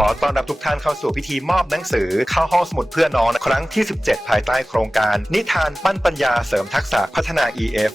ขอต้อนรับทุกท่านเข้าสู่พิธีมอบหนังสือเข้าห้องสมุดเพื่อน้องครั้งที่ 17 ภายใต้โครงการ นิทานปั้นปัญญาเสริมทักษะพัฒนา EF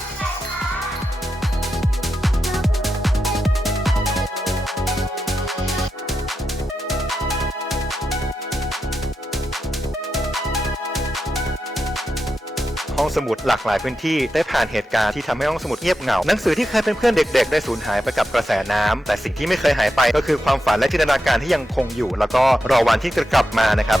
ห้องสมุดหลากหลายพื้นที่ได้ผ่านเหตุการณ์ที่ทำให้ห้องสมุดเงียบเหงาหนังสือที่เคยเป็นเพื่อนเด็ก ๆ ได้สูญหายไปกับกระแสน้ำแต่สิ่งที่ไม่เคยหายไปก็คือความฝันและจินตนาการที่ยังคงอยู่ แล้วก็รอวันที่จะกลับมานะครับ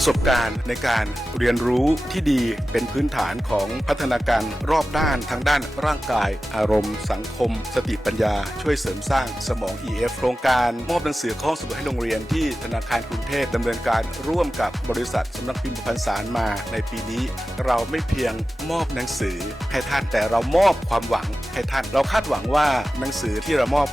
ประสบการณ์ในการเรียนรู้ที่ดีเป็นพื้นฐานของพัฒนาการรอบด้านทั้งด้านร่างกาย อารมณ์ สังคม สติปัญญา ช่วยเสริมสร้างสมอง EF โครงการมอบหนังสือข้อสมุดให้โรงเรียนที่ธนาคารกรุงเทพดำเนินการร่วมกับบริษัทสำนักพิมพ์พันสารมาในปีนี้ เราไม่เพียงมอบหนังสือให้ท่านแต่เรามอบความหวังให้ท่านเราคาดหวังว่าหนังสือที่เรามอบ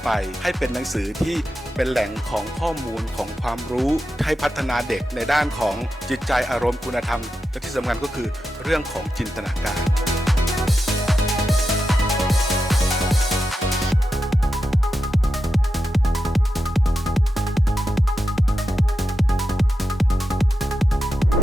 ไปให้เป็นหนังสือที่เป็นแหล่งของข้อมูลของความรู้ให้พัฒนาเด็กในด้านของจิตใจอารมณ์คุณธรรม และที่สำคัญก็คือเรื่องของจินตนาการ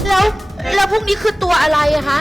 แล้วแล้วพวกนี้คือตัวอะไรอะคะ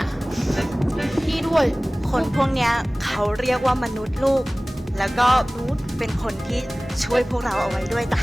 พี่ด้วย คนพวกเนี้ยเขาเรียกว่ามนุษย์ลูก แล้วก็นูตเป็นคนที่ช่วยพวกเราเอาไว้ด้วยจ้ะ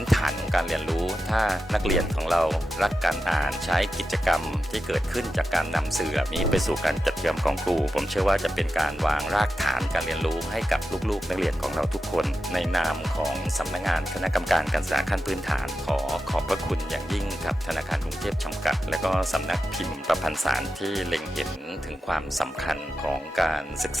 นฐานของการเรียนรู้ ถ้านักเรียนของเรารักการอ่านใช้กิจกรรมที่เกิดขึ้นจากการนำสื่อนี้ไปสู่การจัดเตรียมของครู ผมเชื่อว่าจะเป็นการวางรากฐานการเรียนรู้ให้กับลูกๆ นักเรียนของเราทุกคน ในนามของสำนักงานคณะกรรมการการศึกษาขั้นพื้นฐาน ขอขอบพระคุณอย่างยิ่งกับธนาคารกรุงเทพจำกัด และก็สำนักพิมพ์ประพันธ์สารที่เล็งเห็นถึงความสำคัญของการศึก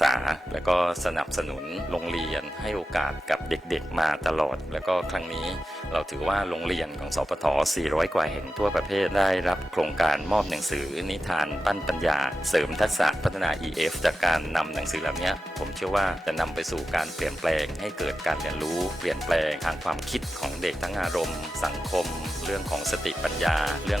ษา และก็สนับสนุนโรงเรียนให้โอกาสกับเด็กๆมาตลอด แล้วก็ครั้งนี้เราถือว่าโรงเรียนของสปท400 กว่าแห่งทั่วประเทศได้รับโครงการมอบหนังสือนิทานปั้นปัญญา เสริมทักษะพัฒนา EF จากการนำหนังสือเหล่านี้ผมเชื่อว่าจะนำไปสู่การเปลี่ยนแปลงให้เกิดการเรียนรู้ เปลี่ยนแปลงทางความคิดของเด็กทั้งอารมณ์ สังคม เรื่องของสติปัญญา เรื่อ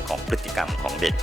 งของพฤติกรรมของเด็ก